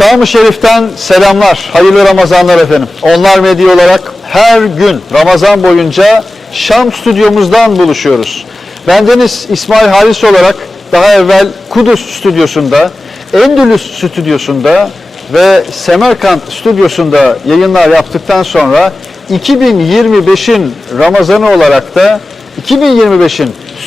Şam-ı Şerif'ten selamlar, hayırlı Ramazanlar efendim. Onlar medya olarak her gün Ramazan boyunca Şam stüdyomuzdan buluşuyoruz. Bendeniz İsmail Halis olarak daha evvel Kudüs stüdyosunda, Endülüs stüdyosunda ve Semerkant stüdyosunda yayınlar yaptıktan sonra 2025'in Ramazanı olarak da 2025'in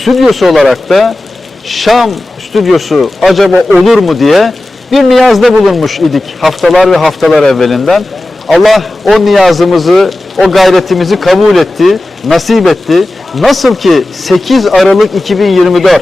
stüdyosu olarak da Şam stüdyosu acaba olur mu diye bir niyazda bulunmuş idik haftalar ve haftalar evvelinden. Allah o niyazımızı, o gayretimizi kabul etti, nasip etti. Nasıl ki 8 Aralık 2024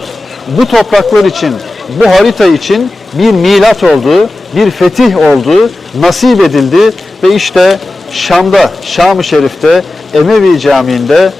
bu topraklar için, bu harita için bir milat oldu, bir fetih oldu, nasip edildi ve işte Şam'da, Şam-ı Şerif'te, Emevi Camii'nde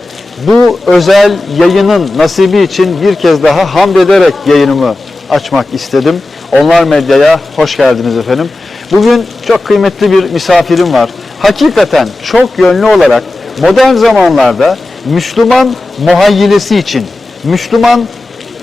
bu özel yayının nasibi için bir kez daha hamd ederek yayınımı açmak istedim. Onlar Medya'ya hoş geldiniz efendim. Bugün çok kıymetli bir misafirim var. Hakikaten çok yönlü olarak modern zamanlarda Müslüman muhayyilesi için, Müslüman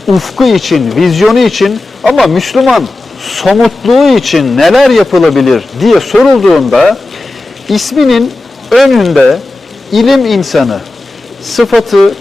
ufku için, vizyonu için ama Müslüman somutluğu için neler yapılabilir diye sorulduğunda isminin önünde ilim insanı sıfatı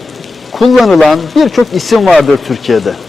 kullanılan birçok isim vardır Türkiye'de.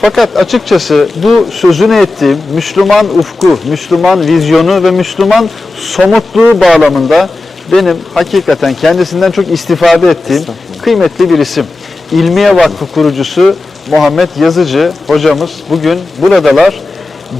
Fakat açıkçası bu sözünü ettiğim Müslüman ufku, Müslüman vizyonu ve Müslüman somutluğu bağlamında benim hakikaten kendisinden çok istifade ettiğim kıymetli bir isim. İlmiye Vakfı kurucusu Muhammed Yazıcı hocamız bugün buradalar.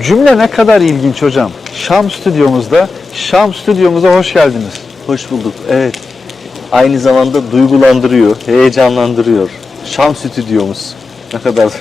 Cümle ne kadar ilginç hocam. Şam stüdyomuzda, Şam stüdyomuza hoş geldiniz. Hoş bulduk. Evet. Aynı zamanda duygulandırıyor, heyecanlandırıyor. Şam stüdyomuz. Ne kadar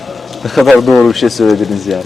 ne kadar doğru bir şey söylediniz yani.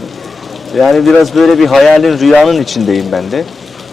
Yani biraz böyle bir hayalin, rüyanın içindeyim ben de.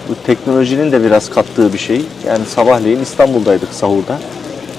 Bu teknolojinin de biraz kattığı bir şey. Yani sabahleyin İstanbul'daydık sahurda.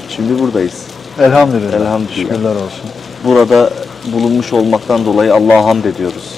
Şimdi buradayız. Elhamdülillah. Elhamdülillah. Şükürler olsun. Burada bulunmuş olmaktan dolayı Allah'a hamd ediyoruz.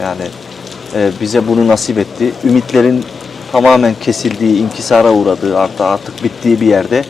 Yani e, bize bunu nasip etti. Ümitlerin tamamen kesildiği, inkisara uğradığı, artık artık bittiği bir yerde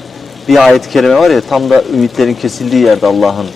bir ayet-i kerime var ya tam da ümitlerin kesildiği yerde Allah'ın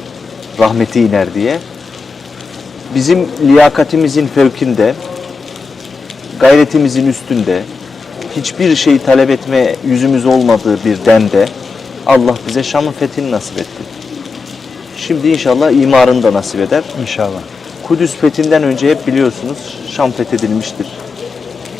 rahmeti iner diye. Bizim liyakatimizin fevkinde, gayretimizin üstünde, hiçbir şey talep etme yüzümüz olmadığı bir demde Allah bize Şam'ın fethini nasip etti. Şimdi inşallah imarını da nasip eder. İnşallah. Kudüs fethinden önce hep biliyorsunuz Şam fethedilmiştir.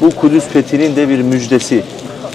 Bu Kudüs fethinin de bir müjdesi,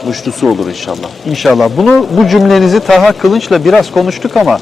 muştusu olur inşallah. İnşallah. Bunu bu cümlenizi Taha Kılınç'la biraz konuştuk ama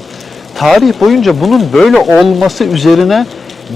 tarih boyunca bunun böyle olması üzerine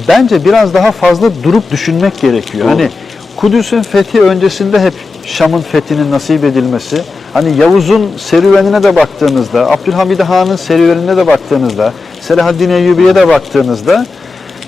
bence biraz daha fazla durup düşünmek gerekiyor. Doğru. Hani Kudüs'ün fethi öncesinde hep Şam'ın fethinin nasip edilmesi, hani Yavuz'un serüvenine de baktığınızda, Abdülhamid Han'ın serüvenine de baktığınızda, Selahaddin Eyyubi'ye de baktığınızda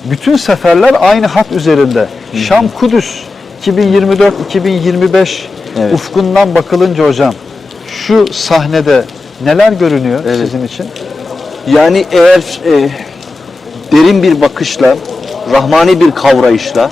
bütün seferler aynı hat üzerinde. Şam Kudüs 2024-2025 Evet. ufkundan bakılınca hocam şu sahnede neler görünüyor Evet. sizin için? Yani eğer e, derin bir bakışla, rahmani bir kavrayışla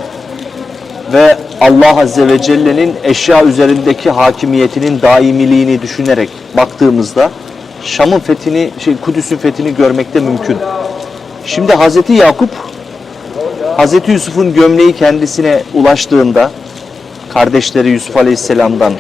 ve Allah Azze ve Celle'nin eşya üzerindeki hakimiyetinin daimiliğini düşünerek baktığımızda Şam'ın fethini, şey Kudüs'ün fethini görmekte mümkün. Şimdi Hazreti Yakup Hazreti Yusuf'un gömleği kendisine ulaştığında kardeşleri Yusuf Aleyhisselam'dan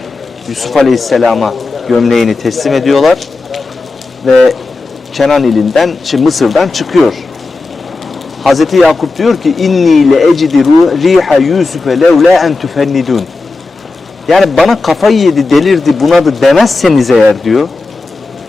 Yusuf Aleyhisselam'a gömleğini teslim ediyorlar ve Kenan ilinden, şey Mısır'dan çıkıyor. Hazreti Yakup diyor ki inni le ecidi riha Yusuf'e levla en tufennidun. Yani bana kafayı yedi, delirdi, bunadı demezseniz eğer diyor.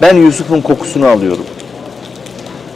Ben Yusuf'un kokusunu alıyorum.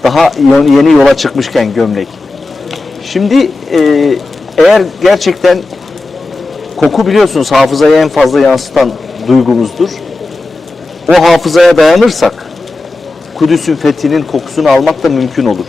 Daha yeni yola çıkmışken gömlek. Şimdi e, eğer gerçekten koku biliyorsunuz hafızaya en fazla yansıtan duygumuzdur. O hafızaya dayanırsak Kudüs'ün fethinin kokusunu almak da mümkün olur.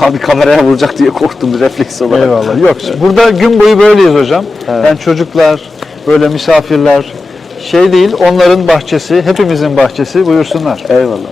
Abi kameraya vuracak diye korktum refleks olarak. Eyvallah. Yok burada gün boyu böyleyiz hocam. Evet. Yani çocuklar, böyle misafirler şey değil onların bahçesi, hepimizin bahçesi buyursunlar. Eyvallah.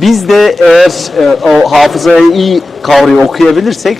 Biz de eğer e, o hafızayı iyi kavrayı okuyabilirsek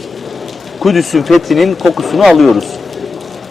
Kudüs'ün fethinin kokusunu alıyoruz.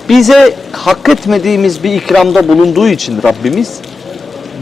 Bize hak etmediğimiz bir ikramda bulunduğu için Rabbimiz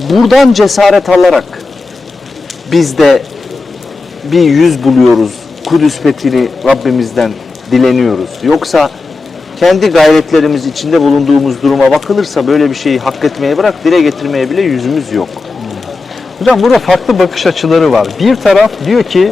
buradan cesaret alarak biz de bir yüz buluyoruz. Kudüs fethini Rabbimizden dileniyoruz. Yoksa kendi gayretlerimiz içinde bulunduğumuz duruma bakılırsa böyle bir şeyi hak etmeye bırak dile getirmeye bile yüzümüz yok. Hocam burada farklı bakış açıları var. Bir taraf diyor ki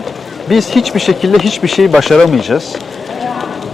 biz hiçbir şekilde hiçbir şeyi başaramayacağız.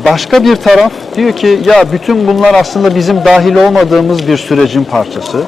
Başka bir taraf diyor ki ya bütün bunlar aslında bizim dahil olmadığımız bir sürecin parçası.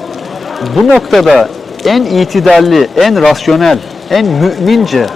Bu noktada en itidalli, en rasyonel, en mümince,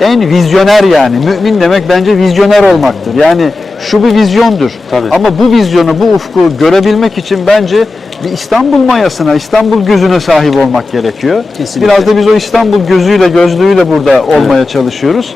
en vizyoner yani. Mümin demek bence vizyoner olmaktır. Yani şu bir vizyondur. Tabii. Ama bu vizyonu, bu ufku görebilmek için bence bir İstanbul mayasına, İstanbul gözüne sahip olmak gerekiyor. Kesinlikle. Biraz da biz o İstanbul gözüyle, gözlüğüyle burada olmaya çalışıyoruz.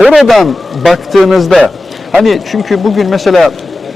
Oradan baktığınızda hani çünkü bugün mesela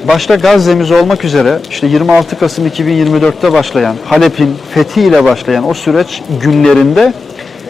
başta Gazze'miz olmak üzere işte 26 Kasım 2024'te başlayan Halep'in fethiyle başlayan o süreç günlerinde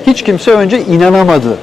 hiç kimse önce inanamadı.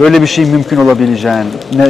Böyle bir şey mümkün olabileceğine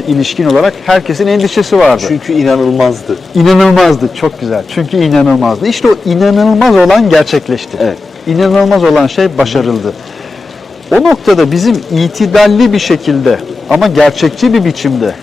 ilişkin olarak herkesin endişesi vardı. Çünkü inanılmazdı. İnanılmazdı. Çok güzel. Çünkü inanılmazdı. İşte o inanılmaz olan gerçekleşti. Evet. İnanılmaz olan şey başarıldı. O noktada bizim itidalli bir şekilde ama gerçekçi bir biçimde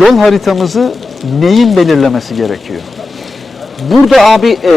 yol haritamızı neyin belirlemesi gerekiyor? Burada abi e,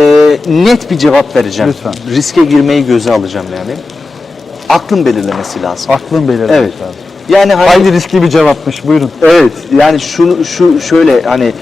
net bir cevap vereceğim. Lütfen. Riske girmeyi göze alacağım yani. Aklın belirlemesi lazım. Aklın belirlemesi Evet. lazım. Yani hani Hayli riskli bir cevapmış. Buyurun. Evet yani şunu şu şöyle hani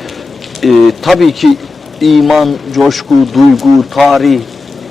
e, tabii ki iman, coşku, duygu, tarih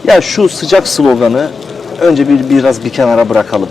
ya şu sıcak sloganı önce bir biraz bir kenara bırakalım.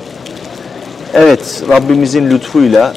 Evet Rabbimizin lütfuyla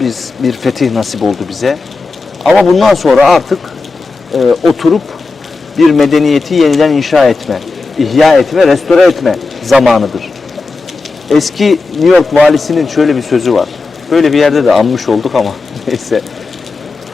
biz bir fetih nasip oldu bize. Ama bundan sonra artık e, oturup bir medeniyeti yeniden inşa etme, ihya etme, restore etme zamanıdır. Eski New York valisinin şöyle bir sözü var. Böyle bir yerde de anmış olduk ama neyse.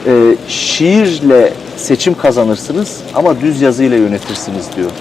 Ee, şiirle seçim kazanırsınız ama düz yazıyla yönetirsiniz diyor.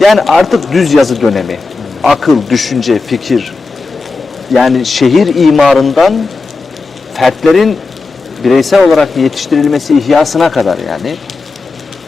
Yani artık düz yazı dönemi. Akıl, düşünce, fikir. Yani şehir imarından fertlerin bireysel olarak yetiştirilmesi ihyasına kadar yani.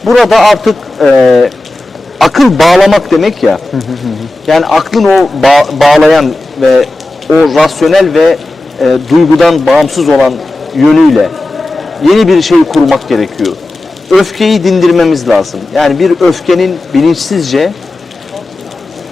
Burada artık e, akıl bağlamak demek ya. Yani aklın o ba- bağlayan ve o rasyonel ve e, duygudan bağımsız olan yönüyle yeni bir şey kurmak gerekiyor. Öfkeyi dindirmemiz lazım. Yani bir öfkenin bilinçsizce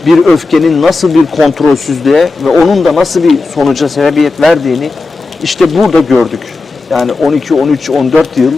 bir öfkenin nasıl bir kontrolsüzlüğe ve onun da nasıl bir sonuca sebebiyet verdiğini işte burada gördük. Yani 12, 13, 14 yıl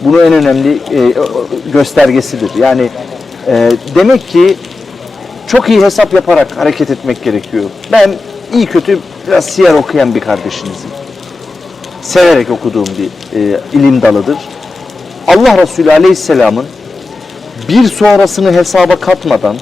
bunu en önemli e, göstergesidir. Yani e, demek ki çok iyi hesap yaparak hareket etmek gerekiyor. Ben iyi kötü biraz siyer okuyan bir kardeşinizim. Severek okuduğum bir e, ilim dalıdır. Allah Resulü Aleyhisselam'ın bir sonrasını hesaba katmadan,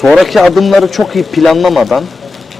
sonraki adımları çok iyi planlamadan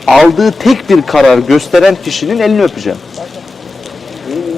aldığı tek bir karar gösteren kişinin elini öpeceğim.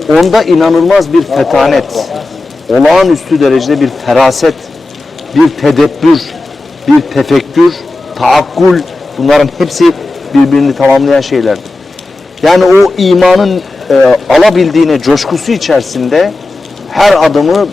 Onda inanılmaz bir fetanet, olağanüstü derecede bir feraset, bir tedebbür, bir tefekkür, taakkul bunların hepsi birbirini tamamlayan şeylerdir. Yani o imanın e, alabildiğine coşkusu içerisinde her adımı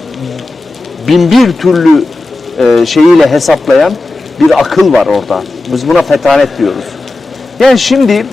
bin bir türlü e, şeyiyle hesaplayan bir akıl var orada. Biz buna fetanet diyoruz. Yani şimdi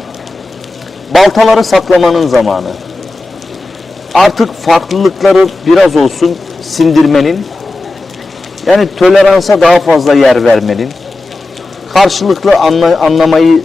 baltaları saklamanın zamanı. Artık farklılıkları biraz olsun sindirmenin, yani toleransa daha fazla yer vermenin, karşılıklı anla- anlamayı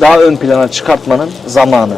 daha ön plana çıkartmanın zamanı.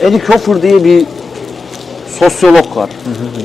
Eddie Crawford diye bir sosyolog var.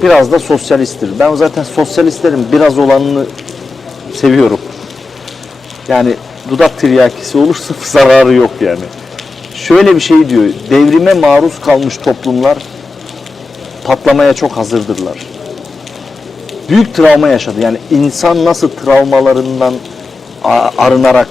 Biraz da sosyalisttir. Ben zaten sosyalistlerin biraz olanını seviyorum. Yani dudak tiryakisi olursa zararı yok yani. Şöyle bir şey diyor. Devrime maruz kalmış toplumlar patlamaya çok hazırdırlar. Büyük travma yaşadı. Yani insan nasıl travmalarından arınarak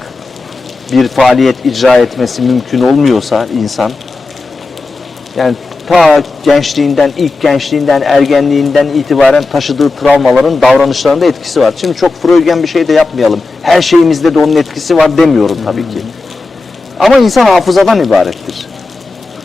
bir faaliyet icra etmesi mümkün olmuyorsa insan yani ta gençliğinden, ilk gençliğinden, ergenliğinden itibaren taşıdığı travmaların davranışlarında etkisi var. Şimdi çok Freudgen bir şey de yapmayalım. Her şeyimizde de onun etkisi var demiyorum tabii ki. Ama insan hafızadan ibarettir.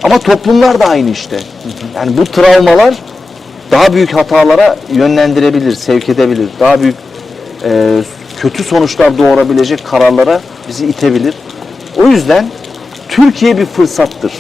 Ama toplumlar da aynı işte. Yani bu travmalar daha büyük hatalara yönlendirebilir, sevk edebilir. Daha büyük e, kötü sonuçlar doğurabilecek kararlara bizi itebilir. O yüzden Türkiye bir fırsattır.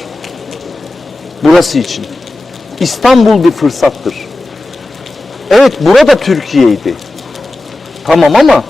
Burası için. İstanbul bir fırsattır. Evet burada Türkiye'ydi. Tamam ama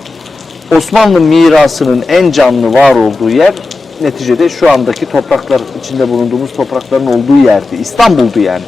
Osmanlı mirasının en canlı var olduğu yer neticede şu andaki topraklar içinde bulunduğumuz toprakların olduğu yerdi. İstanbul'du yani.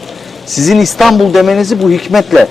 Sizin İstanbul demenizi bu hikmetle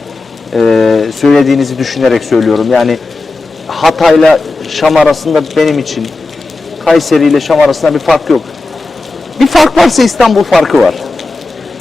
e, söylediğinizi düşünerek söylüyorum. Yani Hatay'la Şam arasında benim için Kayseri ile Şam arasında bir fark yok. Bir fark varsa İstanbul farkı var.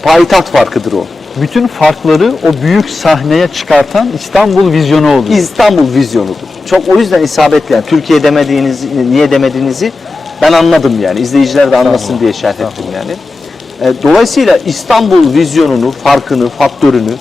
Payitaht farkıdır o. Bütün farkları o büyük sahneye çıkartan İstanbul vizyonu oluyor. İstanbul vizyonudur. Çok o yüzden isabetli yani Türkiye demediğinizi, niye demediğinizi ben anladım yani. İzleyiciler de anlasın diye şerh ettim yani. E, Dolayısıyla İstanbul vizyonunu, farkını, faktörünü,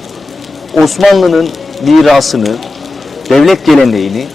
Osmanlı'nın mirasını, devlet geleneğini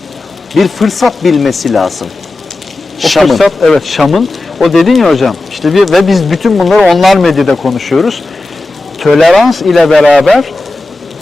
bir fırsat bilmesi lazım. O Şam'ın. fırsat evet Şam'ın o dedin ya hocam işte bir, ve biz bütün bunları onlar medyada konuşuyoruz. Tolerans ile beraber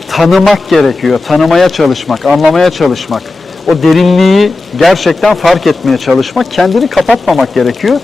tanımak gerekiyor. Tanımaya çalışmak, anlamaya çalışmak. O derinliği gerçekten fark etmeye çalışmak, kendini kapatmamak gerekiyor.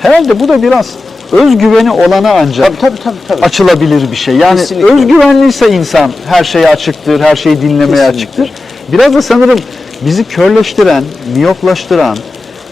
Herhalde bu da biraz özgüveni olana ancak Tabii tabii tabii. tabii. açılabilir bir şey. Yani Kesinlikle. özgüvenliyse insan her şeye açıktır, her şeyi dinlemeye Kesinlikle. açıktır. Biraz da sanırım bizi körleştiren, miyoplaştıran,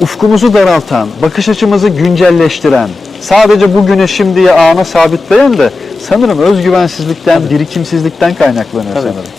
ufkumuzu daraltan, bakış açımızı güncelleştiren, sadece bugüne şimdiye ana sabitleyen de sanırım özgüvensizlikten, birikimsizlikten kaynaklanıyor Tabii. sanırım.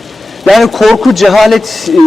Yani korku, cehalet e,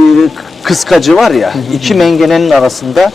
kıskacı var ya, iki mengenenin arasında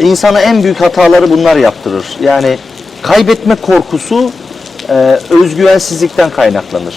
insana en büyük hataları bunlar yaptırır. Yani kaybetme korkusu e, özgüvensizlikten kaynaklanır.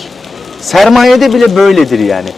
Sermayede bile böyledir yani.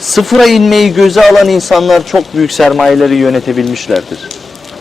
Sıfıra inmeyi göze alan insanlar çok büyük sermayeleri yönetebilmişlerdir.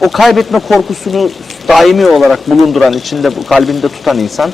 O kaybetme korkusunu daimi olarak bulunduran, içinde kalbinde tutan insan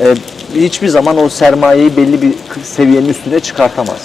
e, hiçbir zaman o sermayeyi belli bir seviyenin üstüne çıkartamaz.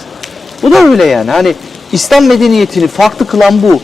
Bu da öyle yani. Hani İslam medeniyetini farklı kılan bu.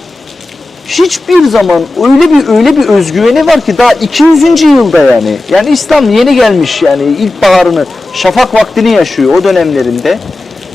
Hiçbir zaman öyle bir öyle bir özgüveni var ki daha 200. yılda yani. Yani İslam yeni gelmiş yani ilkbaharını, şafak vaktini yaşıyor o dönemlerinde.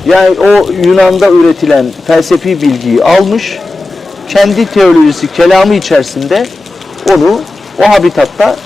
Yani o Yunan'da üretilen felsefi bilgiyi almış, kendi teolojisi, kelamı içerisinde onu o habitatta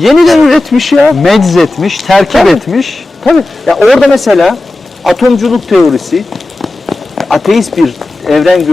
yeniden üretmiş ya. Meczetmiş, terkip Tabii. etmiş. Tabii. Ya orada mesela atomculuk teorisi ateist bir evren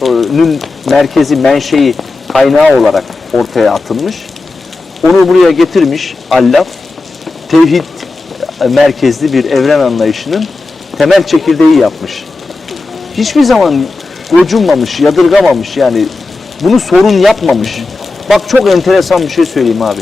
görüşünün merkezi, menşei, kaynağı olarak ortaya atılmış. Onu buraya getirmiş Allaf. Tevhid merkezli bir evren anlayışının temel çekirdeği yapmış. Hiçbir zaman gocunmamış, yadırgamamış yani bunu sorun yapmamış. Bak çok enteresan bir şey söyleyeyim abi.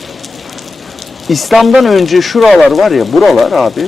İslam'dan önce şuralar var ya buralar abi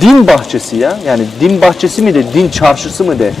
din bahçesi ya. Yani din bahçesi mi de din çarşısı mı de.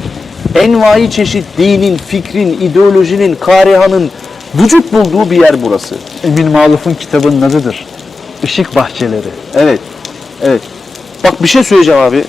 Envai çeşit dinin, fikrin, ideolojinin, karihanın vücut bulduğu bir yer burası. Emin Maluf'un kitabının adıdır. Işık Bahçeleri. Evet. Evet. Bak bir şey söyleyeceğim abi.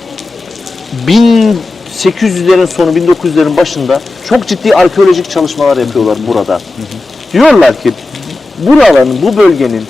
1800'lerin sonu 1900'lerin başında çok ciddi arkeolojik çalışmalar yapıyorlar burada. Diyorlar ki buraların, bu bölgenin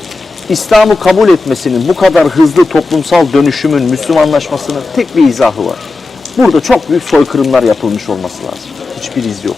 İslam'ı kabul etmesinin, bu kadar hızlı toplumsal dönüşümün, Müslümanlaşmasının tek bir izahı var. Burada çok büyük soykırımlar yapılmış olması lazım. Hiçbir iz yok.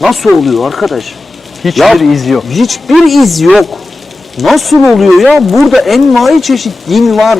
Nasıl oluyor arkadaş? Hiçbir Ya, iz yok. Hiçbir iz yok. Nasıl oluyor ya? Burada envai çeşit din var.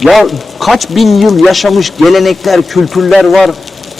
Ya kaç bin yıl yaşamış gelenekler, kültürler var.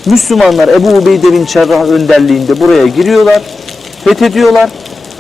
Müslümanlar Ebu Ubeyde bin Cerrah önderliğinde buraya giriyorlar, fethediyorlar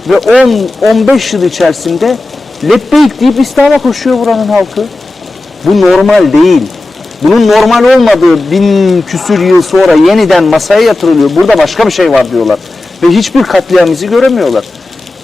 ve 10-15 yıl içerisinde lebbeyk deyip İslam'a koşuyor buranın halkı. Bu normal değil. Bunun normal olmadığı bin küsür yıl sonra yeniden masaya yatırılıyor. Burada başka bir şey var diyorlar. Ve hiçbir katliam izi göremiyorlar.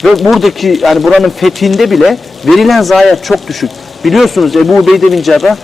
Ve buradaki yani buranın fethinde bile verilen zayiat çok düşük. Biliyorsunuz Ebu Ubeyde bin Cerrah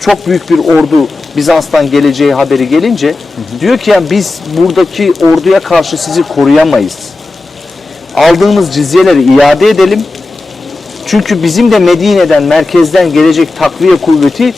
çok büyük bir ordu Bizans'tan geleceği haberi gelince diyor ki yani biz buradaki orduya karşı sizi koruyamayız. Aldığımız cizyeleri iade edelim. Çünkü bizim de Medine'den, merkezden gelecek takviye kuvveti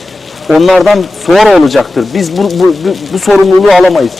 onlardan sonra olacaktır. Biz bu, bu, bu, bu sorumluluğu alamayız.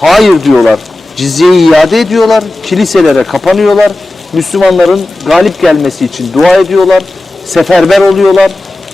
Hayır diyorlar. Cizyeyi iade ediyorlar. Kiliselere kapanıyorlar. Müslümanların galip gelmesi için dua ediyorlar. Seferber oluyorlar.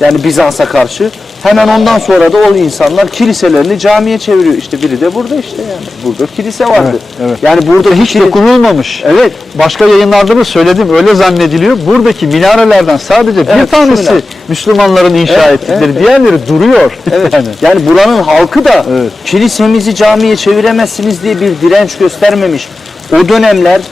Yani Bizans'a karşı. Hemen ondan sonra da o insanlar kiliselerini camiye çeviriyor. İşte biri de burada işte yani. Burada kilise vardı. Evet, evet. Yani burada Hiç kili- dokunulmamış. Evet. Başka yayınlarda da söyledim öyle zannediliyor. Buradaki minarelerden sadece bir Evet, şu tanesi minare. Müslümanların inşa Evet, ettikleri. evet. Diğerleri duruyor. Evet. Yani. Yani buranın halkı da Evet. kilisemizi camiye çeviremezsiniz diye bir direnç göstermemiş. O dönemler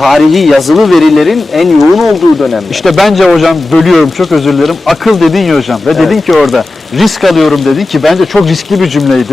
tarihi yazılı verilerin en yoğun olduğu dönemler. İşte bence hocam bölüyorum çok özür dilerim. Akıl dedin ya hocam ve dedin ki orada risk alıyorum dedin ki bence çok riskli bir cümleydi.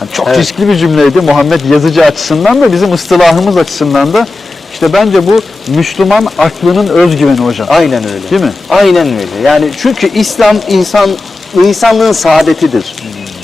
Yani çok Evet. riskli bir cümleydi Muhammed yazıcı açısından da bizim ıstılahımız açısından da. İşte bence bu Müslüman aklının özgüveni hocam. Aynen öyle. Değil mi? Aynen öyle. Yani çünkü İslam insan insanlığın saadetidir.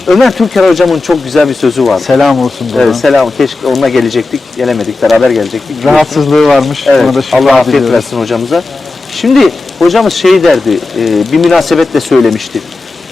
Ömer Türker hocamın çok güzel bir sözü var. Selam olsun buna. Evet, selam. Keşke onunla gelecektik. Gelemedik. Beraber gelecektik. Rahatsızlığı varmış. Evet. Ona da Allah afiyet diliyoruz. versin hocamıza. Şimdi hocamız şey derdi, e, bir münasebetle söylemişti.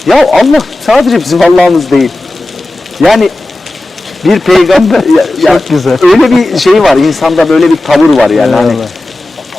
Ya Allah sadece bizim Allah'ımız değil. Yani bir peygamber ya- Çok güzel. öyle bir şey var insanda böyle bir tavır var yani hani Eyvallah.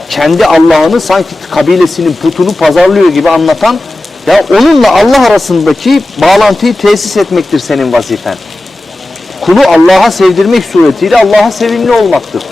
kendi Allah'ını sanki kabilesinin putunu pazarlıyor gibi anlatan ya onunla Allah arasındaki bağlantıyı tesis etmektir senin vazifen. Kulu Allah'a sevdirmek suretiyle Allah'a sevimli olmaktır.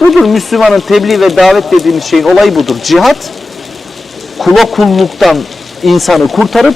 Budur Müslümanın tebliğ ve davet dediğimiz şeyin olayı budur. Cihat kula kulluktan insanı kurtarıp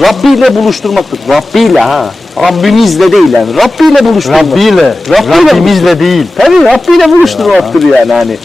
Rabbi ile buluşturmaktır. Rabbi ile ha. Rabbimizle değil yani. Rabbi ile buluşturmak. Rabbiyle, Rabbiyle Rabbimizle değil. Tabii Rabbi ile buluşturmaktır yani hani.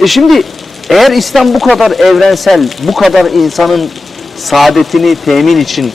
E şimdi eğer İslam bu kadar evrensel, bu kadar insanın saadetini temin için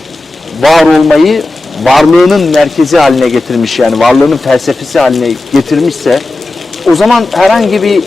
var olmayı varlığının merkezi haline getirmiş yani varlığının felsefesi haline getirmişse o zaman herhangi bir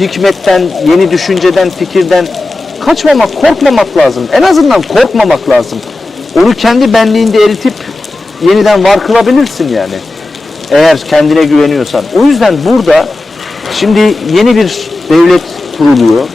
hikmetten, yeni düşünceden, fikirden kaçmamak, korkmamak lazım. En azından korkmamak lazım. Onu kendi benliğinde eritip yeniden var kılabilirsin yani. Eğer kendine güveniyorsan. O yüzden burada şimdi yeni bir devlet kuruluyor.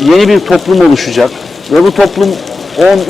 Yeni bir toplum oluşacak. Ve bu toplum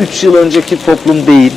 13 yıl önceki toplum değil.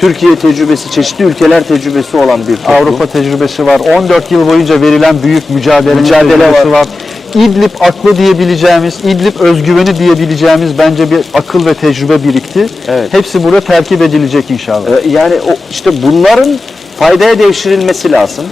Türkiye tecrübesi, çeşitli ülkeler tecrübesi olan bir toplum. Avrupa tecrübesi var. 14 yıl boyunca verilen büyük mücadele, Mücadele var. var. İdlib aklı diyebileceğimiz, İdlib özgüveni diyebileceğimiz bence bir akıl ve tecrübe birikti. Evet. Hepsi burada terkip edilecek inşallah. Ee, Yani o işte bunların faydaya devşirilmesi lazım.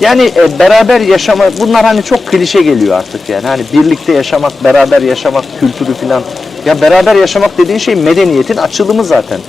Yani e, beraber yaşama bunlar hani çok klişe geliyor artık yani. Hani birlikte yaşamak, beraber yaşamak kültürü falan. Ya beraber yaşamak dediğin şey medeniyetin açılımı zaten.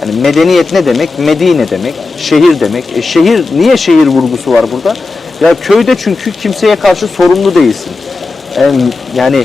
Yani medeniyet ne demek? Medine demek, şehir demek. E şehir niye şehir vurgusu var burada? Ya köyde çünkü kimseye karşı sorumlu değilsin. Yani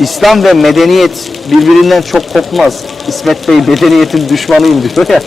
İslam ve medeniyet birbirinden çok kopmaz. İsmet Bey medeniyetin düşmanıyım diyor ya.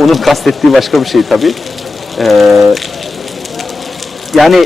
Onun kastettiği başka bir şey tabii. Ee, yani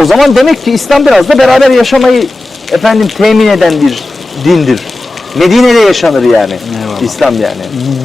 o zaman demek ki İslam biraz da beraber yaşamayı efendim temin eden bir dindir. Medine'de yaşanır yani. Eyvallah. İslam yani.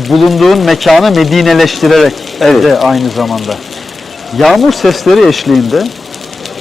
Bulunduğun mekanı Medineleştirerek Evet. de aynı zamanda. Yağmur sesleri eşliğinde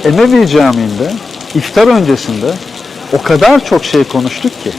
Emevi Camii'nde iftar öncesinde o kadar çok şey konuştuk ki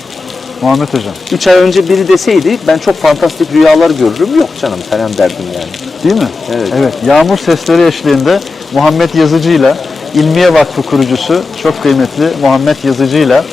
Muhammed Hocam. Üç ay önce biri deseydi ben çok fantastik rüyalar görürüm. Yok canım falan derdim yani. Değil mi? Evet. Evet. Yağmur sesleri eşliğinde Muhammed Yazıcı'yla İlmiye Vakfı kurucusu çok kıymetli Muhammed Yazıcı'yla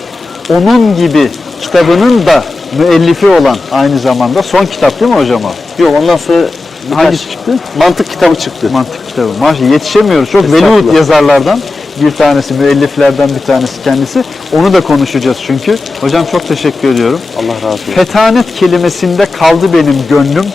onun gibi kitabının da müellifi olan aynı zamanda son kitap değil mi hocam o? Yok ondan sonra birkaç Hangisi çıktı? mantık kitabı çıktı. Mantık kitabı. Maşallah yetişemiyoruz. Çok velud yazarlardan bir tanesi, müelliflerden bir tanesi kendisi. Onu da konuşacağız çünkü. Hocam çok teşekkür ediyorum. Allah razı olsun. Fetanet kelimesinde kaldı benim gönlüm.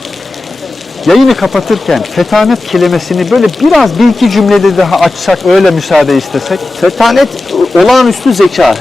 Yayını kapatırken fetanet kelimesini böyle biraz bir iki cümlede daha açsak öyle müsaade istesek. Fetanet olağanüstü zeka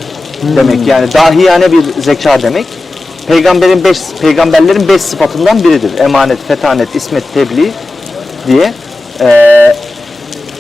demek yani dahiyane bir zeka demek. Peygamberin beş, peygamberlerin beş sıfatından biridir. Emanet, fetanet, ismet, tebliğ diye. Ee,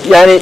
yani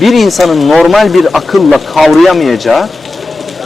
bir insanın normal bir akılla kavrayamayacağı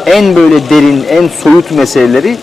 en böyle derin, en soyut meseleleri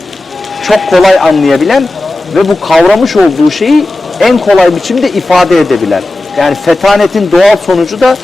çok kolay anlayabilen ve bu kavramış olduğu şeyi en kolay biçimde ifade edebilen. Yani fetanetin doğal sonucu da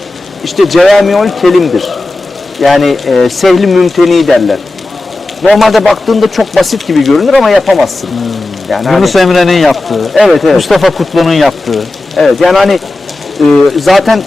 işte cevamiol kelimdir. Yani e, sehli mümteni derler. Normalde baktığında çok basit gibi görünür ama yapamazsın. Yani hani- Yunus Emre'nin yaptığı, evet evet. Mustafa Kutlu'nun yaptığı. Evet yani hani e, zaten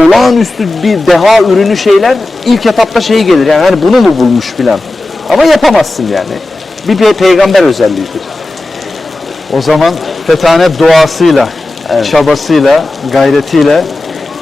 olağanüstü bir deha ürünü şeyler ilk etapta şey gelir yani hani bunu mu bulmuş filan. Ama yapamazsın yani. Bir pe- peygamber özelliğidir. O zaman fethane duasıyla, çabasıyla, gayretiyle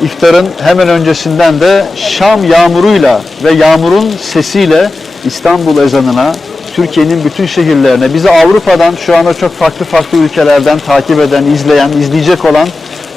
iftarın hemen öncesinden de Şam yağmuruyla ve yağmurun sesiyle İstanbul ezanına, Türkiye'nin bütün şehirlerine, bizi Avrupa'dan şu anda çok farklı farklı ülkelerden takip eden, izleyen, izleyecek olan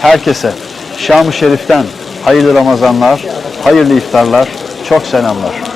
herkese Şam-ı Şerif'ten hayırlı Ramazanlar, hayırlı iftarlar, çok selamlar.